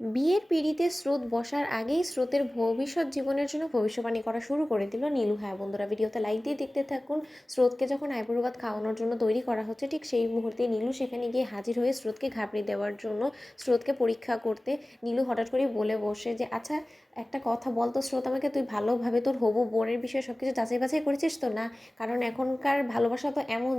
বিয়ের পিঁড়িতে স্রোত বসার আগেই স্রোতের ভবিষ্যৎ জীবনের জন্য ভবিষ্যবাণী করা শুরু করে দিল নীলু। হ্যাঁ বন্ধুরা, ভিডিওতে লাইক দিয়ে দেখতে থাকুন। স্রোতকে যখন আইবুড়ো ভাত খাওয়ানোর জন্য তৈরি করা হচ্ছে, ঠিক সেই মুহূর্তে নীলু সেখানে গিয়ে হাজির হয়ে স্রোতকে ঘাবড়ে দেওয়ার জন্য স্রোতকে পরীক্ষা করতে নীলু হঠাৎ করেই বলে বসে যে আচ্ছা একটা কথা বলতো স্রোত আমাকে, তুই ভালোভাবে তোর হবু বোনের বিষয়ে সব কিছু যাচাই বাছাই করেছিস তো না? কারণ এখনকার ভালোবাসা তো এমন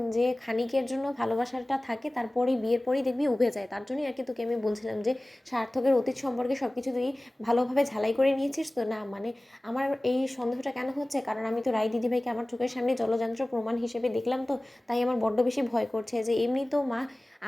যে, খানিকের জন্য ভালোবাসাটা থাকে, তারপরেই বিয়ের পরেই দেখবি উভে যায়। তার জন্যই আর কি তোকে আমি বলছিলাম যে, সার্থকের অতীত সম্পর্কে সব কিছু তুই ভালোভাবে ঝালাই করে নিয়েছিস তো? না মানে আমার এই সন্দেহটা কেন হচ্ছে? কারণ আমি তো রায় দিদিভাইকে আমার চোখের সামনে জলযন্ত্র প্রমাণ হিসেবে দেখলাম তো, তাই আমার বড্ড বেশি ভয় করছে যে এমনি তো মা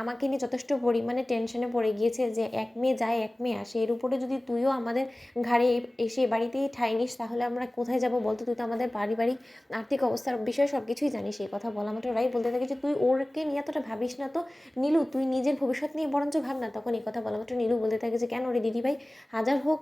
আমাকে নিয়ে যথেষ্ট পরিমাণে টেনশনে পড়ে গিয়েছে যে এক মেয়ে যায়, এক মেয়ে আসে। এর উপরে যদি তুইও আমাদের ঘাড়ে এসে বাড়িতেই ঠাই নিস, তাহলে আমরা কোথায় যাব বলতো? তুই তো আমাদের পারিবারিক আর্থিক অবস্থার বিষয়ে সব কিছুই জানিস এই কথা বলা মাত্র। রাই বলতে থাকে যে তুই ওরকে নিয়ে এতটা ভাবিস না তো? নীলু, তুই নিজের ভবিষ্যৎ নিয়ে বরঞ্চ ভাব না। তখন এই কথা বলা মাত্র নীলু বলতে থাকে যে কেন রে দিদিভাই হাজার হোক,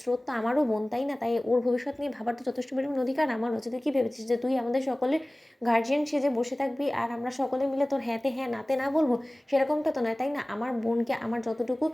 স্রোত তো আমারও বোন তাই না? তাই ওর ভবিষ্যৎ নিয়ে ভাবার তো যথেষ্ট পরিমাণ অধিকার আমার হচ্ছে তুই কী ভেবেছিস যে তুই আমাদের সকলের গার্জিয়ান সেজে বসে থাকবি আর আমরা সকলে মিলে তোর হ্যাঁতে হ্যাঁ নাতে না বলব? সেরকমটা তো নয়, তাই না? আমার বোনকে আমার যতটুকু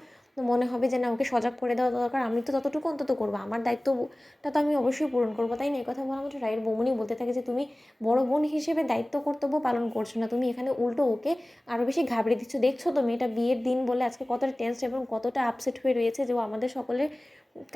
মনে হবে যে না, ওকে সজাগ করে দেওয়া দরকার, আমি তো ততটুকু অন্তত করব। আমার দায়িত্বটা তো আমি অবশ্যই পূরণ করব, তাই না? এই কথা বলা মাত্র রায়ের বৌমনি বলতে থাকে যে, তুমি বড় বোন হিসেবে দায়িত্ব কর্তব্য পালন করছ না। তুমি এখানে উল্টো ওকে আরও বেশি ঘাবড়ে দিচ্ছ। দেখছ তো মেয়েটা বিয়ের দিন বলে আজকে কতটা টেন্স এবং কতটা আপসেট হয়ে রয়েছে যে ও আমাদের সকলের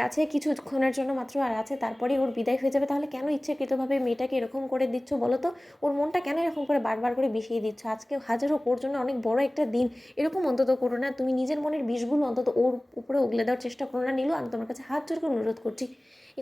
কাছে কিছুক্ষণের জন্য মাত্র আর আছে, তারপরেই ওর বিদায় হয়ে যাবে। তাহলে কেন ইচ্ছাকৃতভাবে মেয়েটাকে এরকম করে দিচ্ছ বলো তো? ওর মনটা কেন এরকম করে বারবার করে বিষিয়ে দিচ্ছ? আজকে হাজার হোক, ওর জন্য অনেক বড় একটা দিন। এরকম অন্তত করো না, তুমি নিজের মনের বিষগুলো অন্তত ওর উপরে উগলে দেওয়ার চেষ্টা করো না। নিলু, আমি তোমার কাছে হাত জোর করে অনুরোধ করছি।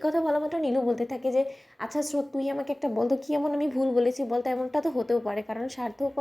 কথা বলা মাত্র নীলু বলতে থাকে যে আচ্ছা স্রোত, তুই আমাকে একটা বলতো কি এমন আমি ভুল বলেছি? বলতো এমনটা তো হতেও পারে। কারণ সার্থক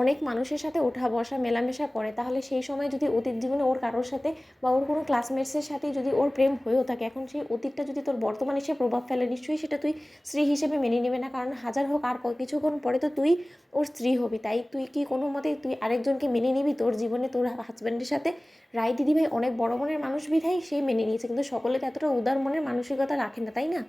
অনেক মানুষের সাথে ওঠা বসা মেলামেশা করে। তাহলে সেই সময় যদি অতীত জীবনে ওর কারোর সাথে বা ওর কোনো ক্লাসমেটসের সাথে যদি ওর প্রেম হয়েও থাকে, এখন সেই অতীতটা যদি তোর বর্তমানে সে প্রভাব ফেলে, নিশ্চয়ই সেটা তুই স্ত্রী হিসেবে মেনে নেবে না। কারণ হাজার হোক আর কিছুক্ষণ পরে তো তুই ওর স্ত্রী হবি। তাই তুই কি কোনো মতে তুই আরেকজনকে মেনে নিবি? তোর জীবনে তোর হাজব্যান্ডের সাথে রায় দিদিভাই অনেক বড় মনের মানুষ বিধায় সে মেনে নিয়েছে। কিন্তু সকলে তো এতটা উদার মনের মানসিকতা রাখে না, তাই না?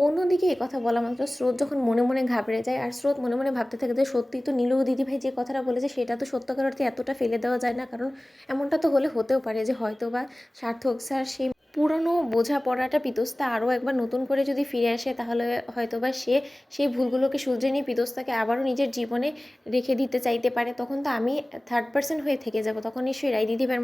অন্যদিকে এই কথা বলা মাত্র স্রোত যখন মনে মনে ঘাবড়ে যায়, আর স্রোত মনে মনে ভাবতে থাকে যে সত্যি তো নীলু দিদিভাই যে কথাটা বলেছে সেটা তো সত্যকার অর্থে এতটা ফেলে দেওয়া যায় না। কারণ এমনটা তো হলে হতেও পারে যে হয়তো বা সার্থক স্যার সেই পুরনো বোঝাপড়াটা পিতস্তা আরও একবার নতুন করে যদি ফিরে আসে, তাহলে হয়তো বা সে সেই ভুলগুলোকে শুধরে নিয়ে পিতস্তাকে আবারও নিজের জীবনে রেখে দিতে চাইতে পারে। তখন তো আমি থার্ড পার্সন হয়ে থেকে যাব। তখন নিশ্চয়ই রায় দিদিভাইয়ের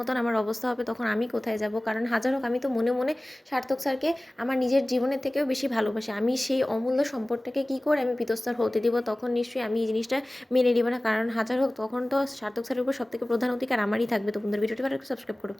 মতন আমার অবস্থা হবে, তখন আমি কোথায় যাব? কারণ হাজার হোক, আমি তো মনে মনে সার্থক স্যারকে আমার নিজের জীবনের থেকেও বেশি ভালোবাসি। আমি সেই অমূল্য সম্পদটাকে কী করে আমি পিতস্তার হতে দিব? তখন নিশ্চয়ই আমি এই জিনিসটা মেনে নিব না। কারণ হাজার হোক, তখন তো সার্থক স্যারের উপর সবথেকে প্রধান অধিকার আমারই থাকবে। তো বন্ধুর, ভিডিওটি ভালো সাবস্ক্রাইব করো